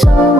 So